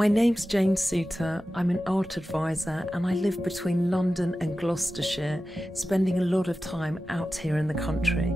My name's Jane Suitor. I'm an art advisor and I live between London and Gloucestershire, spending a lot of time out here in the country.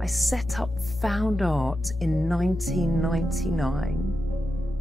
I set up Found Art in 1999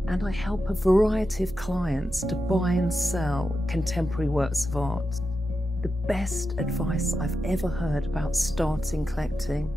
and I help a variety of clients to buy and sell contemporary works of art. The best advice I've ever heard about starting collecting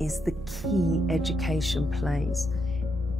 is the key education plays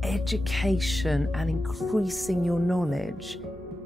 education and increasing your knowledge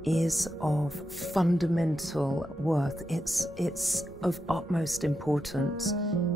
is of fundamental worth. It's, it's of utmost importance.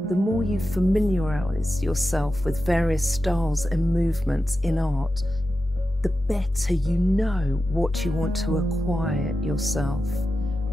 The more you familiarize yourself with various styles and movements in art, the better you know what you want to acquire yourself.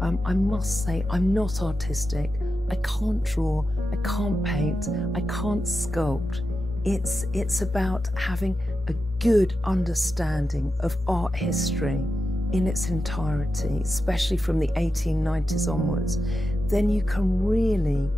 Um, I must say, I'm not artistic. I can't draw, I can't paint, I can't sculpt. It's, it's about having a good understanding of art history in its entirety, especially from the 1890s onwards, then you can really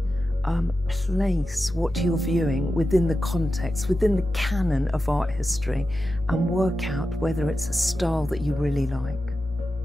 um, place what you're viewing within the context, within the canon of art history, and work out whether it's a style that you really like.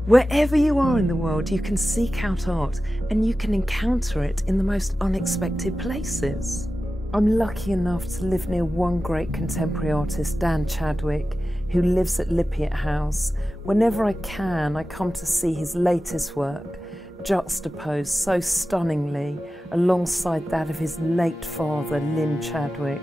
Wherever you are in the world, you can seek out art and you can encounter it in the most unexpected places. I'm lucky enough to live near one great contemporary artist, Dan Chadwick, who lives at Lypiatt House. Whenever I can, I come to see his latest work, juxtaposed so stunningly alongside that of his late father, Lynn Chadwick,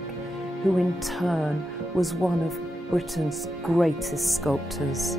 who in turn was one of Britain's greatest sculptors.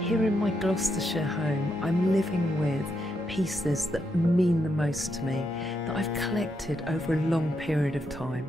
Here in my Gloucestershire home, I'm living with pieces that mean the most to me, that I've collected over a long period of time.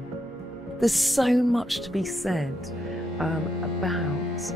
There's so much to be said um, about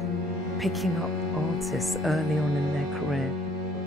picking up artists early on in their career.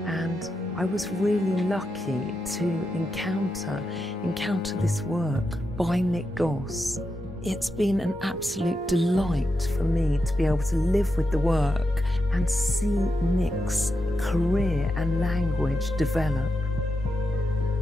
And I was really lucky to encounter encounter this work by Nick Goss. It's been an absolute delight for me to be able to live with the work and see Nick's career and language develop.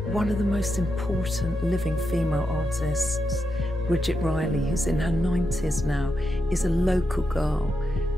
One of the most important living female artists, Bridget Riley, who's in her 90s now, is a local girl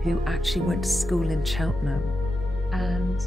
who actually went to school in Cheltenham. And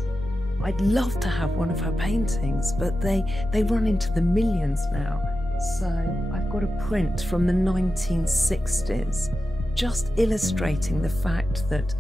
I'd love to have one of her paintings, but they, they run into the millions now. So I've got a print from the 1960s just illustrating the fact that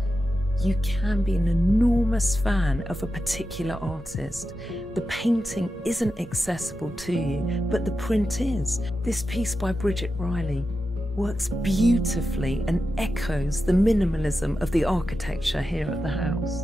you can be an enormous fan of a particular artist. The painting isn't accessible to you, but the print is. This piece by Bridget Riley works beautifully and echoes the minimalism of the architecture here at the house.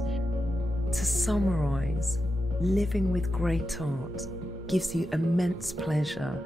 To summarise, living with great art gives you immense pleasure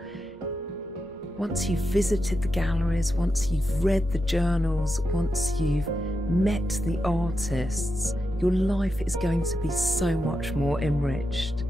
once you've visited the galleries, once you've read the journals, once you've met the artists, your life is going to be so much more enriched.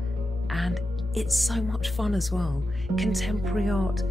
And it's so much fun as well. Contemporary art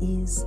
is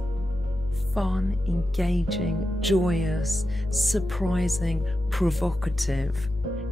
fun, engaging, joyous, surprising, provocative.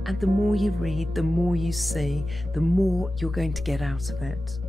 And the more you read, the more you see, the more you're going to get out of it.